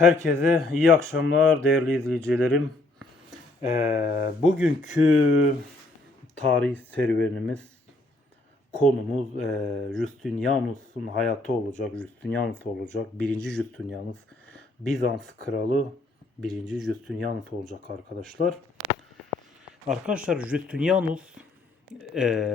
Herkese iyi akşamlar değerli izleyicilerim. Ee, bugünkü tarih serüvenimiz konumuz e, Justinianus'un hayatı olacak. Justinianus olacak. Birinci Justinianus Bizans kralı birinci Justinianus olacak arkadaşlar. Arkadaşlar Justinianus e,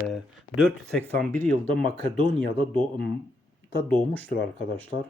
481 yılda Makedonya'da doğ- da doğmuştur arkadaşlar.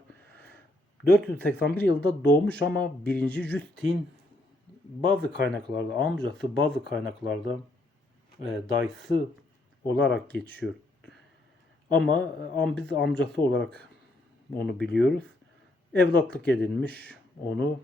481 yılında doğmuş ama 1. Justin bazı kaynaklarda amcası bazı kaynaklarda e, dayısı olarak geçiyor. Ama e, am biz amcası olarak onu biliyoruz. Evlatlık edinmiş onu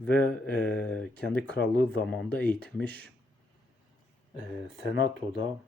ve e, kendi krallığı zamanında eğitmiş. E, senatoda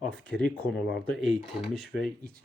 askeri konularda eğitilmiş ve iç,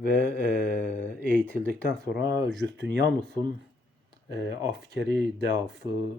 ve e, eğitildikten sonra Justinianus'un e, askeri dehası,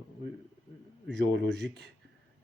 jeolojik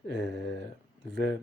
e, ve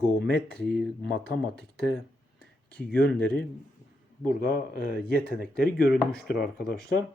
geometri, matematikte ki yönleri burada e, yetenekleri görülmüştür arkadaşlar.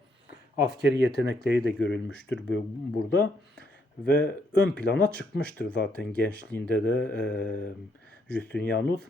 Askeri yetenekleri de görülmüştür bu- burada ve ön plana çıkmıştır zaten gençliğinde de e, Justinianus.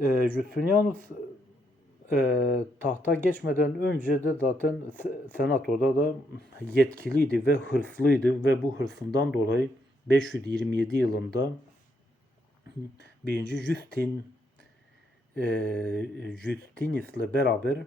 E, Justinianus e, tahta geçmeden önce de zaten se- senatoda da yetkiliydi ve hırslıydı ve bu hırsından dolayı 527 yılında 1. Justin e, Justinus ile beraber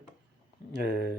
e,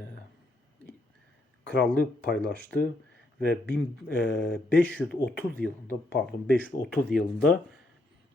krallığı paylaştı ve 1530 yılında pardon 530 yılında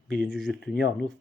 1. Justinianus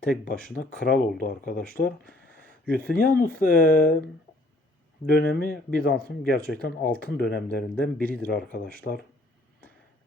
tek başına kral oldu arkadaşlar. Justinianus e, dönemi Bizans'ın gerçekten altın dönemlerinden biridir arkadaşlar.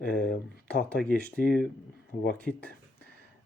E, tahta geçtiği vakit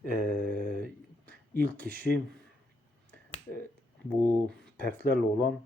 e, ilk kişi bu Perslerle olan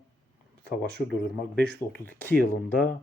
savaşı durdurmak 532 yılında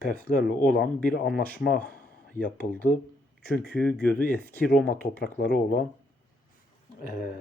Perslerle olan bir anlaşma yapıldı. Çünkü gözü eski Roma toprakları olan e,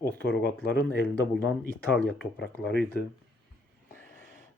Ostrogatların elinde bulunan İtalya topraklarıydı.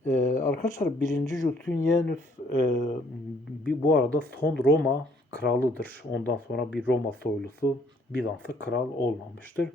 E, arkadaşlar 1. Justinianus e, bu arada son Roma kralıdır. Ondan sonra bir Roma soylusu Bizans'a kral olmamıştır.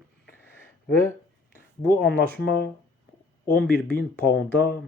Ve bu anlaşma 11 bin pound'a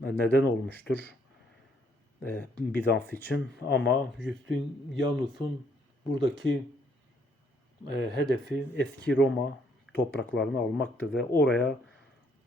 neden olmuştur e, Bizans için. Ama Justinianus'un buradaki e, hedefi eski Roma topraklarını almaktı ve oraya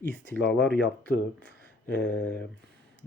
istilalar yaptı. E,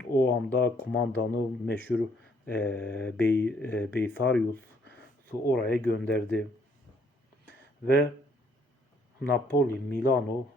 o anda kumandanı meşhur e, Bey, e, Beysarius'u oraya gönderdi. Ve Napoli, Milano,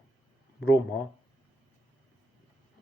Roma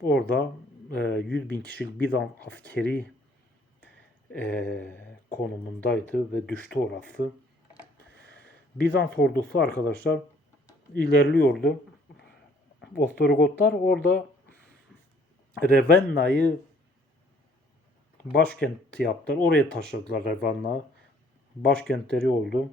orada e, 100 bin kişilik Bizans askeri e, konumundaydı ve düştü orası. Bizans ordusu arkadaşlar ilerliyordu. Ostrogotlar orada Ravenna'yı başkent yaptılar. Oraya taşıdılar Ravenna. Başkentleri oldu.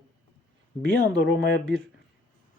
Bir anda Roma'ya bir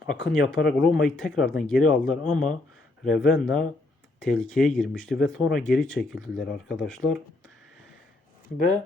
akın yaparak Roma'yı tekrardan geri aldılar ama Ravenna tehlikeye girmişti ve sonra geri çekildiler arkadaşlar. Ve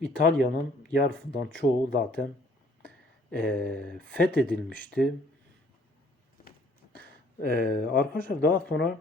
İtalya'nın yarısından çoğu zaten e, fethedilmişti. E, arkadaşlar daha sonra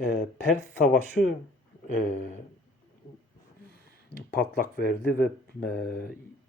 e, Pers Savaşı e, patlak verdi ve e,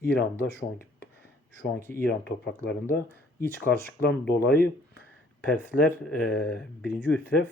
İran'da şu anki şu anki İran topraklarında iç karışıklıktan dolayı Persler e, birinci Üsref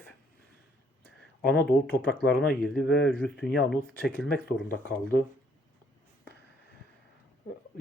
Anadolu topraklarına girdi ve Justinianus çekilmek zorunda kaldı.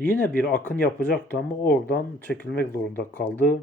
Yine bir akın yapacaktı ama oradan çekilmek zorunda kaldı.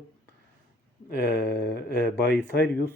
Ee, e, Baysarius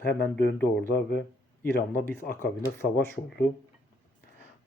hemen döndü orada ve İran'la biz akabinde savaş oldu.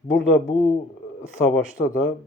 Burada bu savaşta da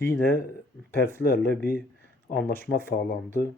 yine Perslerle bir anlaşma sağlandı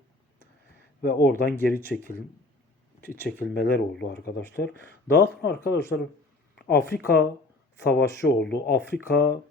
ve oradan geri çekil çekilmeler oldu arkadaşlar. Daha sonra arkadaşlar Afrika savaşı oldu. Afrika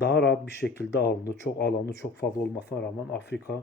daha rahat bir şekilde alındı. Çok alanı çok fazla olmasına rağmen Afrika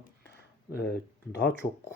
eee, daha çok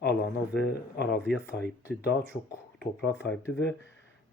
alana ve araziye sahipti. Daha çok toprağa sahipti ve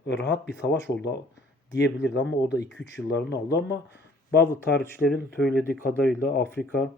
rahat bir savaş oldu diyebiliriz ama o da 2-3 yıllarını aldı ama bazı tarihçilerin söylediği kadarıyla Afrika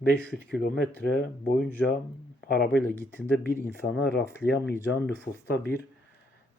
500 kilometre boyunca arabayla gittiğinde bir insana rastlayamayacağın nüfusta bir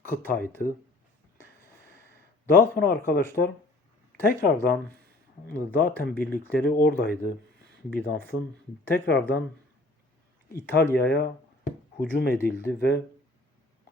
kıtaydı. Daha sonra arkadaşlar tekrardan zaten birlikleri oradaydı Bizans'ın. Tekrardan İtalya'ya hücum edildi ve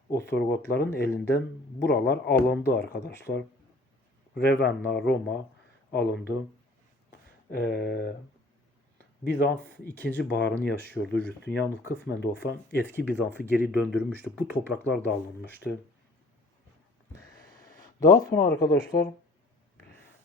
Ostrogotların elinden buralar alındı arkadaşlar. Ravenna, Roma alındı. Ee, Bizans ikinci baharını yaşıyordu. Justinianus kısmen de olsa eski Bizans'ı geri döndürmüştü. Bu topraklar da alınmıştı. Daha sonra arkadaşlar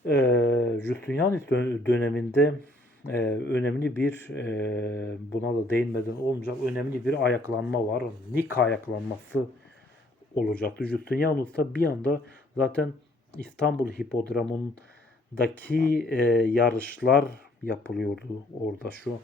e, Justinianus dö- döneminde e, önemli bir e, buna da değinmeden olmayacak önemli bir ayaklanma var. Nika ayaklanması olacaktı. Justinianus da bir anda zaten İstanbul Hipodromu'ndaki e, yarışlar yapılıyordu orada şu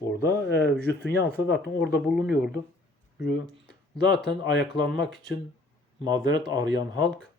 orada. E, Justinianus da zaten orada bulunuyordu. Zaten ayaklanmak için mazeret arayan halk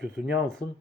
Justinianus'un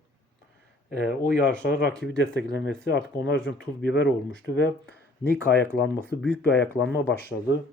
e, o yarışlarda rakibi desteklemesi artık onlar için tuz biber olmuştu ve Nika ayaklanması büyük bir ayaklanma başladı.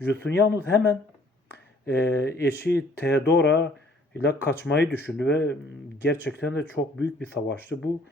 Justinianus hemen e, eşi Theodora ile kaçmayı düşündü ve gerçekten de çok büyük bir savaştı. Bu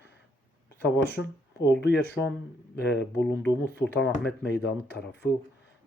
savaşın olduğu yer şu an e, bulunduğumuz Sultanahmet Meydanı tarafı.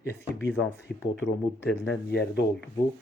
Eski Bizans hipodromu denilen yerde oldu bu.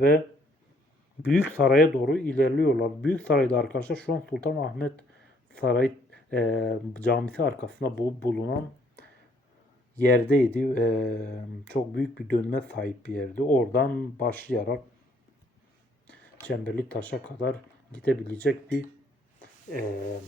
Ve Büyük Saray'a doğru ilerliyorlar. Büyük Saray'da arkadaşlar şu an Sultanahmet Saray e, camisi arkasında bu, bulunan yerdeydi. E, çok büyük bir dönme sahip bir yerdi. Oradan başlayarak Çemberli Taş'a kadar gidebilecek bir e,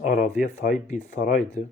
araziye sahip bir saraydı.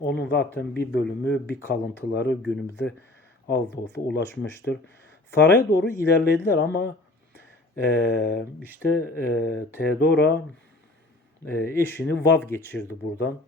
Onun zaten bir bölümü, bir kalıntıları günümüze az da olsa ulaşmıştır. Saraya doğru ilerlediler ama e, işte e, Theodora e, eşini vazgeçirdi buradan.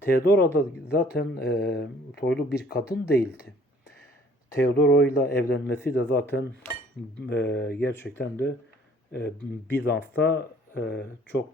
Theodora da zaten e, soylu bir kadın değildi. Theodora ile evlenmesi de zaten e, gerçekten de e, Bizans'ta e, çok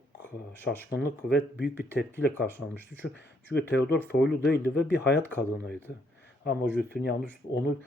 şaşkınlık ve büyük bir tepkiyle karşılanmıştı. Çünkü, çünkü Theodor soylu değildi ve bir hayat kadınıydı. Ama Justinianus onu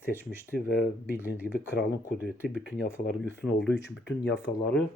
seçmişti ve bildiğiniz gibi kralın kudreti bütün yasaların üstün olduğu için bütün yasaları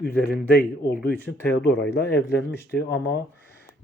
üzerinde olduğu için Theodora ile evlenmişti ama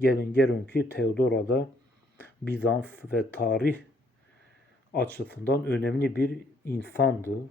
gelin görün ki Theodora da Bizans ve tarih açısından önemli bir insandı.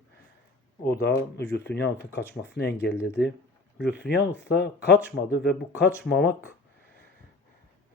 O da Justinianus'un kaçmasını engelledi. Justinianus da kaçmadı ve bu kaçmamak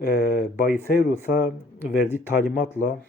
e, Basileus'a verdiği talimatla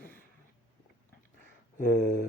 e,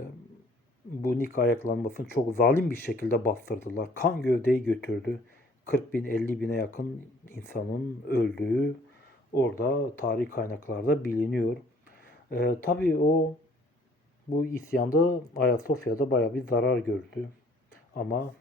bu Nika ayaklanmasını çok zalim bir şekilde bastırdılar. Kan gövdeyi götürdü. 40 bin 50 bine yakın insanın öldüğü orada tarih kaynaklarda biliniyor. E, tabii o bu isyanda Ayasofya'da bayağı bir zarar gördü. Ama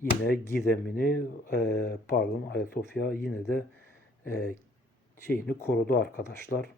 yine gizemini e, pardon Ayasofya yine de e, şeyini korudu arkadaşlar.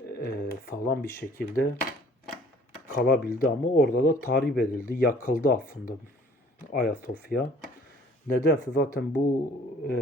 E, sağlam bir şekilde kalabildi ama orada da tahrip edildi. Yakıldı aslında Ayasofya. Nedense zaten bu e,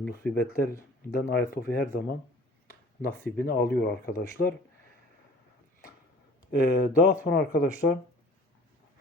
musibetlerden Ayasofya her zaman nasibini alıyor arkadaşlar. E, daha sonra arkadaşlar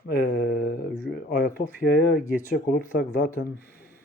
e, Ayasofya'ya geçecek olursak zaten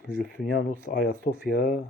Justinianus Ayasofya'yı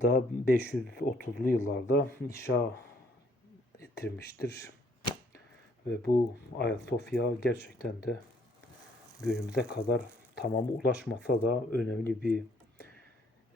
da 530'lu yıllarda inşa ettirmiştir. Ve bu Ayasofya gerçekten de günümüze kadar tamamı ulaşmasa da önemli bir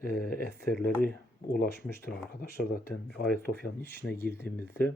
e, eserleri ulaşmıştır arkadaşlar. Zaten Ayasofya'nın içine girdiğimizde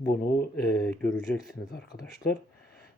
bunu e, göreceksiniz arkadaşlar.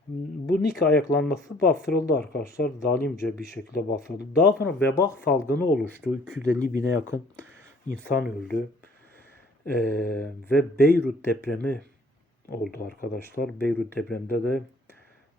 Bu Nika ayaklanması bastırıldı arkadaşlar. Zalimce bir şekilde bastırıldı. Daha sonra veba salgını oluştu. 250 bine yakın insan öldü. E, ve Beyrut depremi oldu arkadaşlar. Beyrut depreminde de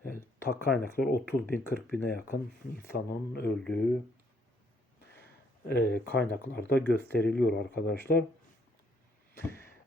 e, ta kaynaklar 30 bin 40 bine yakın insanın öldüğü e, kaynaklarda gösteriliyor arkadaşlar.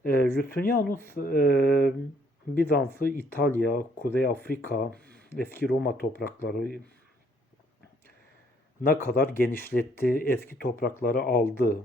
E, Justinianus e, Bizans'ı İtalya, Kuzey Afrika, eski Roma toprakları ne kadar genişletti, eski toprakları aldı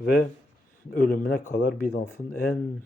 ve ölümüne kadar Bizans'ın en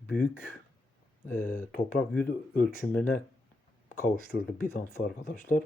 büyük e, toprak yüz ölçümüne kavuşturdu Bizans arkadaşlar.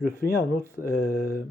Justinianus e,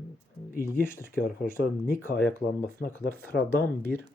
ilginçtir ki arkadaşlar Nika ayaklanmasına kadar sıradan bir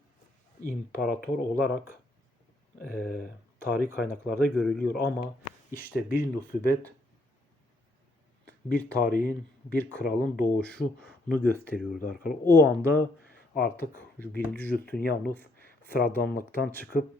imparator olarak e, tarih kaynaklarda görülüyor ama işte bir nusibet bir tarihin, bir kralın doğuşunu gösteriyordu arkadaşlar. O anda artık birinci Justinianus sıradanlıktan çıkıp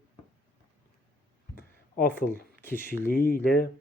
asıl kişiliğiyle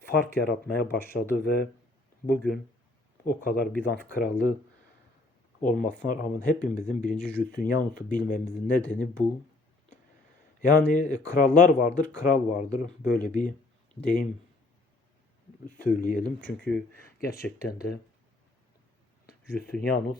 fark yaratmaya başladı ve bugün o kadar Bizans kralı olmasına rağmen hepimizin birinci Justinianus'u bilmemizin nedeni bu. Yani e, krallar vardır, kral vardır. Böyle bir deyim söyleyelim. Çünkü gerçekten de Justinianus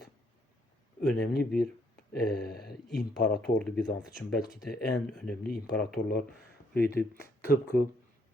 önemli bir e, imparatordu Bizans için. Belki de en önemli imparatorlarıydı. Tıpkı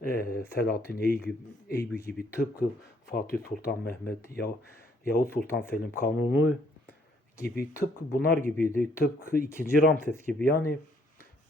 e, Selahattin Eyüp, Eyüp gibi, tıpkı Fatih Sultan Mehmet, Ya- Yavuz Sultan Selim Kanuni gibi, tıpkı bunlar gibiydi. Tıpkı 2. Ramses gibi. Yani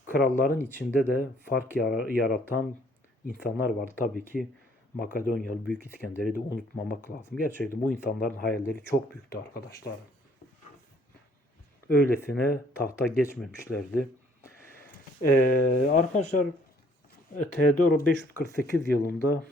kralların içinde de fark yara- yaratan insanlar var. Tabii ki Makedonyalı Büyük İskender'i de unutmamak lazım. Gerçekten bu insanların hayalleri çok büyüktü arkadaşlar. Öylesine tahta geçmemişlerdi. Ee, arkadaşlar Theodoro 548 yılında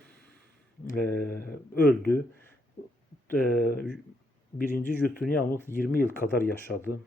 e, öldü. E, birinci Justinianus 20 yıl kadar yaşadı.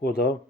O da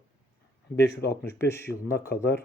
565 yılına kadar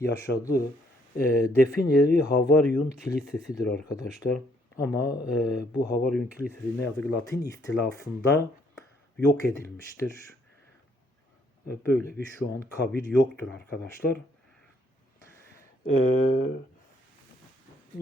yaşadı. E, defin yeri Havaryun Kilisesi'dir arkadaşlar. Ama e, bu Havaryun Kilisesi ne yazık ki Latin istilasında yok edilmiştir. E, böyle bir şu an kabir yoktur arkadaşlar. E,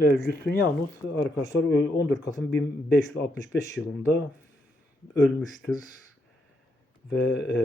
e, Justinianus arkadaşlar ö- 14 Kasım 1565 yılında ölmüştür ve e,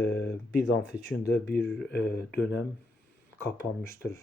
Bizans için de bir dönem kapanmıştır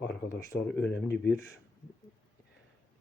arkadaşlar. Önemli bir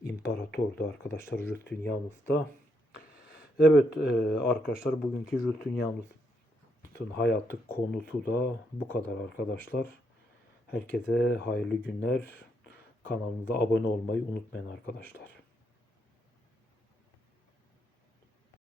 imparatordu arkadaşlar Justinianus da. Evet e, arkadaşlar bugünkü Justinianus'un hayatı konusu da bu kadar arkadaşlar. Herkese hayırlı günler. Kanalımıza abone olmayı unutmayın arkadaşlar.